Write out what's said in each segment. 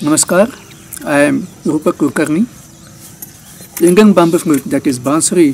Namaskar, I am Rupak Kulkarni. Indian bamboo flute, that is Bansuri,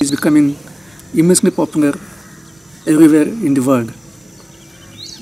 is becoming immensely popular everywhere in the world.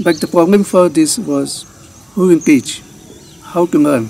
But the problem for this was who will teach, how to learn.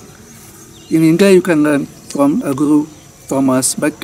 In India, you can learn from a guru, from us, but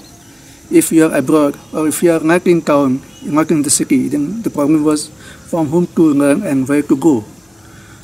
if you are abroad or if you are not in town, not in the city, then the problem was from whom to learn and where to go.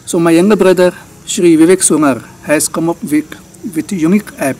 So my younger brother, Shri Vivek Sonar, has come up with, with a unique app,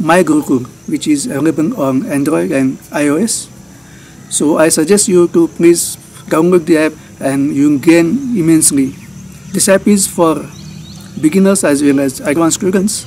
My Gurukul, which is available on Android and iOS. So I suggest you to please download the app and you gain immensely. This app is for beginners as well as advanced students.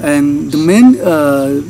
And the main uh,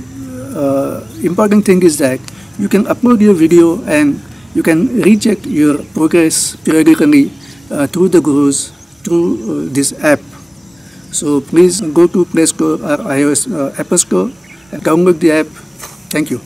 uh, important thing is that you can upload your video and you can recheck your progress periodically uh, through the gurus through uh, this app. So please go to Play Store or iOS uh, Apple Store and download the app. Thank you.